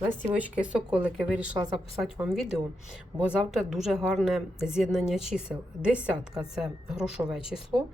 Ластівочки, соколики вирішила записати вам відео, бо завтра дуже гарне з'єднання чисел. Десятка це грошове число.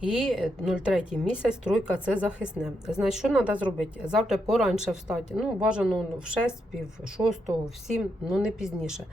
І 03 місяць, тройка це захисне. Значить, що треба зробити? Завтра пораньше встати. Ну, бажано в 6, пів 6, в 7, ну не пізніше.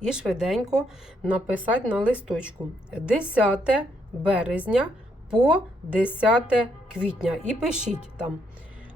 І швиденько написати на листочку 10 березня по 10 квітня. І пишіть там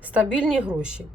стабільні гроші.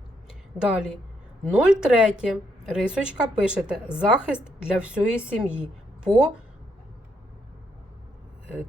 Далі 03. Рисочка пишете захист для всієї сім'ї по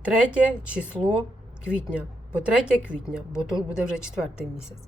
3 число квітня. По 3 квітня, бо то буде вже четвертий місяць.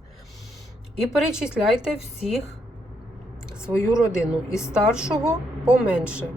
І перечисляйте всіх свою родину із старшого поменше.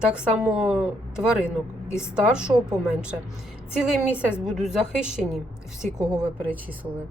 Так само тваринок із старшого поменше. Цілий місяць будуть захищені всі, кого ви перечислили.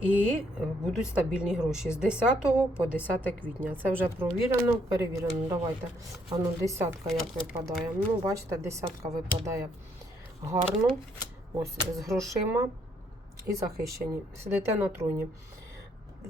І е, будуть стабільні гроші з 10 по 10 квітня. Це вже провірено, перевірено. Давайте. А ну, десятка як випадає. Ну, бачите, десятка випадає гарно. Ось з грошима і захищені. Сидите на троні.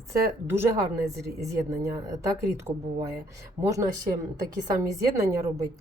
Це дуже гарне з'єднання. Так рідко буває. Можна ще такі самі з'єднання робити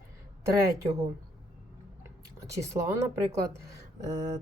3 числа, наприклад,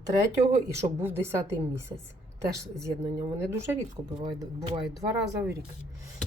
3 і щоб був 10 місяць. Теж з'єднання. Вони дуже рідко бувають, бувають два рази в рік.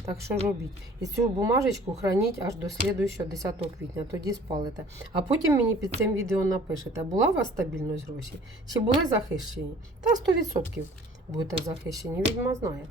Так що робіть. І цю бумажечку храніть аж до слідуючого 10 квітня, тоді спалите. А потім мені під цим відео напишете, була у вас стабільність грошей? Чи були захищені? Та 100% будете захищені, відьма знає.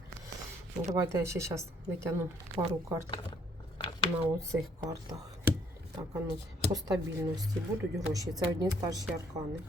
Давайте я ще зараз витягну пару карт на оцих картах. Так, а ну, по стабільності будуть гроші. Це одні старші аркани.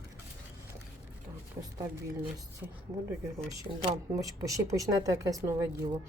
Так, по стабільності будуть гроші. Да, ще почнете якесь нове діло.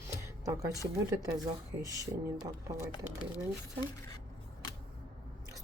Так, а чи будете захищені? Так, давайте дивимося.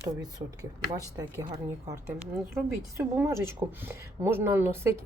100%. Бачите, які гарні карти. Ну, Зробіть цю бумажечку можна носити,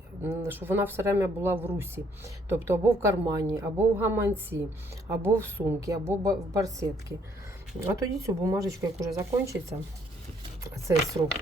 щоб вона все время була в русі. Тобто або в кармані, або в гаманці, або в сумці, або в барсетці. А тоді цю бумажечку, як вже закінчиться цей срок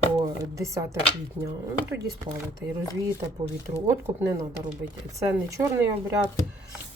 по 10 квітня, ну тоді спалите і розвієте по вітру. Откуп не треба робити. Це не чорний обряд,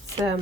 це е,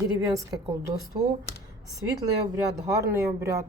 дерев'янське колдовство, світлий обряд, гарний обряд.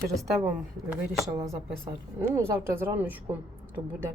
Через те вам вирішила записати. Ну, завтра зраночку то буде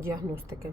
діагностики.